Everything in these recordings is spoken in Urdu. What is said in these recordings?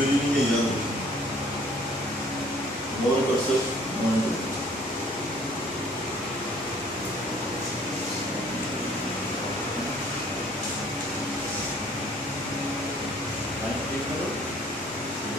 building a young, more versus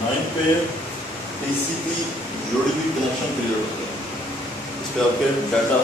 nine پہ ٹی سی پی جوڑی ہوئی کنیکشن کریئر ہوتا ہے اس پہ آپ کے ڈیٹا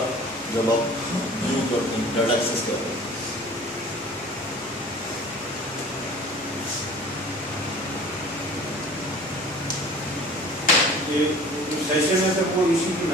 جب آپ ڈیٹا ایکسیس کرتے ہیں سیشن میں سب کو کی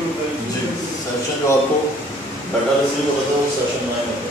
ہوتا ہے جی، سیشن جو آپ کو بیٹا رسیو ہوتا ہے وہ سیشن نائن ہوتا ہے۔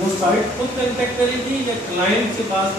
وہ سائٹ خود کنٹیکٹ کری تھی یا کلائنٹ کے پاس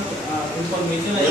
انفارمیشن آئی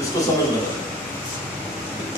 اس کو سمجھ لگا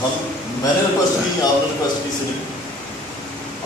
ہم میں نے ریکویسٹ کی آپ نے ریکویسٹ کی سنی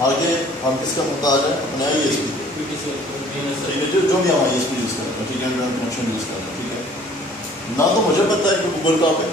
آگے ہم کس کا محتاج ہیں اپنا آئی ایس پی ٹھیک ہے جو بھی ہم آئی ایس پی یوز کریں گے ٹھیک ہے انٹرنیٹ کنیکشن یوز کریں گے ٹھیک ہے۔ نہ تو مجھے پتہ ہے کہ گوگل کا ہے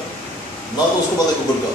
نہ تو اس کو پتا ہے گوگل کا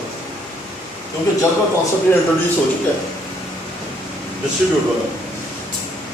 کیونکہ جب کا کانسیپٹ انٹروڈیوس ہو چکا ہے ڈسٹریبیوٹ والا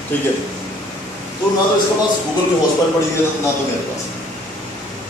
ٹھیک ہے۔ تو نہ تو اس کے پاس گوگل کے ہوسٹ پر پڑی ہے، نہ تو میرے پاس۔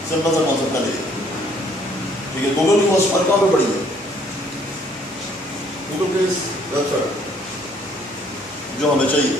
سمپل سا کانسیپٹ ہے ٹھیک ہے گوگل کے ہوسٹ پر کہاں پہ پڑی ہے؟ گوگل کے ویب سائٹ جو ہمیں چاہیے۔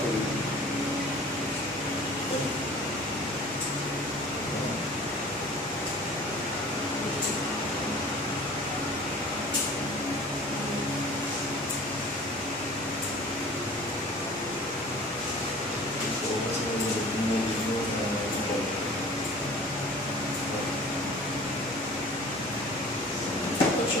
اچھا۔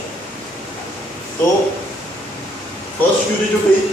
تو فرسٹ کیوری جو گئی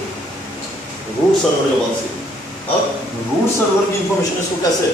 روٹ سرور کے بعد سے۔ اب روٹ سرور کی انفارمیشن اس کو کیسے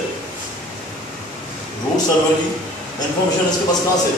روٹ سرور کی انفارمیشن اس کے پاس کہاں سے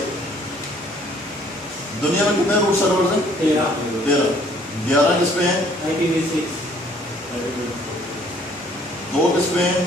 دنیا میں کتنے روٹ سرور ہیں؟ تیرہ۔ گیارہ کس پہ ہیں؟ دو کس پہ ہیں؟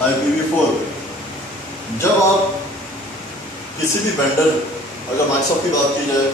آئی پی وی فور جب آپ کسی بھی وینڈر اگر ہمارے سب کی بات کی جائے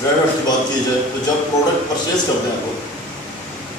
ڈرائیورس کی بات کی جائے، تو جب پروڈکٹ پرچیز کرتے ہیں لوگ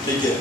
ٹھیک ہے،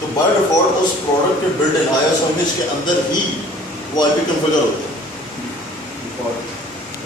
تو بائی ڈیفالٹ اس پروڈکٹ کے built in I S image کے اندر ہی وہ آئی پی کنفیگر ہوتے ہیں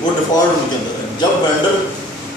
وہ ڈیفالٹ ان کے اندر ہے۔ جب وینڈر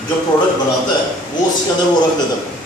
جو پروڈکٹ بناتا ہے، وہ اس کے اندر وہ رکھ دیتا ہے۔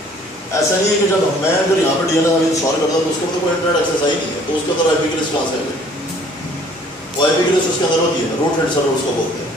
ایسا نہیں ہے کہ جب میں اگر یہاں پہ ڈی این ایس انسٹال کرتا ہوں، تو اس کے اندر کوئی انٹرنیٹ ایکسیس آئی نہیں ہے، تو اس کے اندر آئی پی کے لیے ٹرانسلیٹ وہ آئی پی کے لیے اس کے اندر ہوتی ہے روٹ ہیڈ سرور اس کو بولتے ہیں۔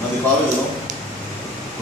میں دکھا بھی دیتا ہوں۔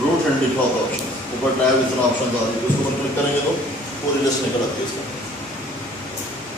روٹ اینڈ ڈیفالٹ ہوتا آپشن اوپر ٹائپ اتنا آپشن آ رہی ہے اس کو کلک کریں گے تو پوری لسٹ نکل آتی ہے اس کا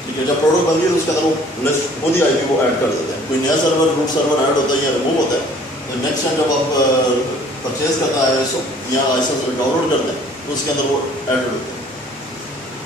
ٹھیک ہے، جب پروڈکٹ بن گئی تو اس کے اندر وہ لسٹ خود ہی آئی پی وہ ایڈ کر دیتے ہیں۔ کوئی نیا سرور روٹ سرور ایڈ ہوتا ہے یا ریموو ہوتا ہے۔ تو نیکسٹ ٹائم جب آپ پرچیز کرتا ہے سو یا لائسنس ڈاؤن لوڈ کرتے ہیں، تو اس کے اندر وہ ایڈ ہوتے ہیں۔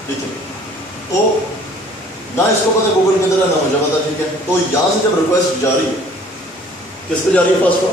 ٹھیک ہے۔ تو نہ اس کو پتہ گوگل کے اندر ہے نہ مجھے پتہ ٹھیک ہے۔ تو یہاں سے جب ریکویسٹ جاری، کس پہ جاری ہے فرسٹ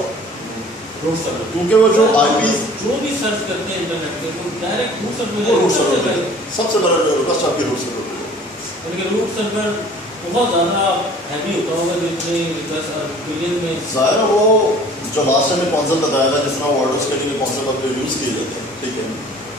روٹ سرور کیونکہ وہ جو آئی پی جو بھی سرچ کرتے ہیں انٹرنیٹ پہ۔ وہ ڈائریکٹ روٹ سرور وہ روٹ سرور سب سے بڑا ریکویسٹ آپ کی روٹ سرور بلکہ روٹ سرور بہت زیادہ ہیوی ہوتا ہوگا جو اتنے جتنے بلین میں۔ ظاہر ہے وہ جو لاسٹ میں کانسیپٹ بتایا تھا جس طرح واٹر اسکیٹنگ کے کانسیپٹ آپ یوز کیے جاتے ہیں ٹھیک ہے؟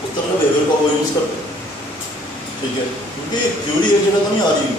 اس طرح کے بیویئر کا وہ یوز کرتے ہیں۔ ٹھیک ہے؟ کیونکہ تھیوری ایک جگہ تو نہیں آ رہی۔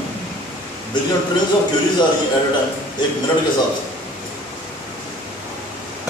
بلین ٹریلز آف تھیوریز آ رہی ہیں ایٹ اے ٹائم ایک منٹ کے حساب سے۔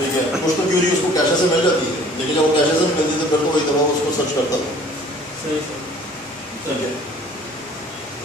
ٹھیک ہے۔ کچھ تو تھیوری اس کو کیشے سے مل جاتی؟ ہے لیکن جب وہ کیشے سے ملتی تو پھر تو وہی دفعہ اس کو سرچ کرتا تھا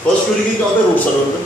فرسٹ تھیوری کی کہاں پہ روٹ سرور پہ؟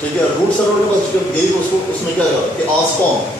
ٹھیک ہے۔ روٹ سرور کے پاس جب گئی اس کو اس نے کیا کہا؟ کہ آس کام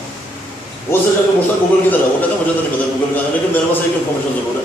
وہ سے جا کے پوچھتا گوگل کی طرح وہ کہتا مجھے تو نہیں پتا۔ گوگل کہاں لیکن میرے پاس ایک انفارمیشن ضرور ہے۔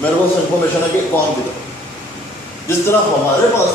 میرے پاس انفارمیشن ہے کہ کون کی طرح جس طرح ہمارے پاس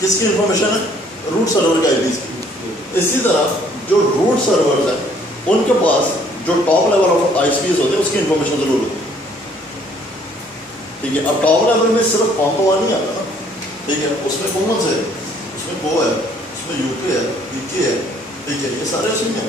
کس کی انفارمیشن ہے؟ روٹ سرور کی آئی پیز کی۔ اسی طرح جو روٹ سرور ہیں ان کے پاس جو top level of I C S ہوتے ہیں، اس کی انفارمیشن ضرور ہوتی ہے ٹھیک ہے، اب ٹاپ لیول میں صرف پمپ کو نہیں آتا نا۔ ٹھیک ہے، اس میں کومنس ہے، اس میں کو ہے، اس میں یو پی ہے پی کے ہے۔ ٹھیک ہے، یہ سارے اس میں ہیں۔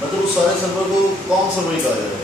مطلب اس سارے سرور کو کون سرور نہیں کہا جائے گا؟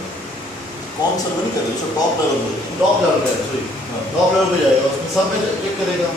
کون سرور نہیں کرے اسے ٹاپ لیول پہ ٹاپ لیول پہ سوری۔ ٹاپ لیول پہ جائے گا، اس میں سب میں چیک کرے گا؟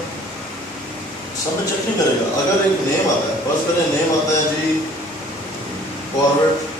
سب میں چیک نہیں کرے گا۔ اگر ایک نیم آتا ہے بس کریں نیم آتا ہے جی forward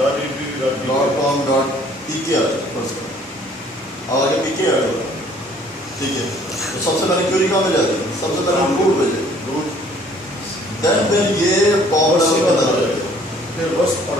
dot com dot P K آ جائے فرض کر آپ آگے پی کے ایڈ ہو ٹھیک ہے تو سب سے پہلے کیوری کہاں پہ جاتی ہے سب سے پہلے روٹ پہ جائے روٹ دین پہ یہ پاور سے پتہ چلے گا پھر بس پڑھ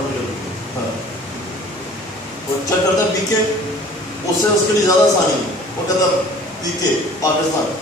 ہاں وہ چیک کرتا ہے پی کے اس سے اس کے لیے زیادہ آسانی ہے وہ کہتا ہے پی کے پاکستان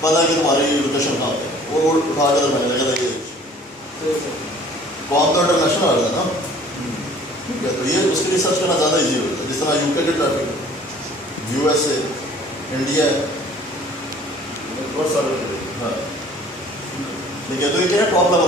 پتا ہے کہ تمہاری لوکیشن کہاں پہ وہ روڈ اٹھا کر بھیج دے گا یہ کام کا ڈونیشن آ رہا ہے نا ٹھیک ہے تو یہ اس کے لیے سرچ کرنا زیادہ ایزی ہوتا ہے جس طرح یو کے کے traffic U S A India بہت سارے ہاں۔ ٹھیک ہے تو یہ کیا ہے لیول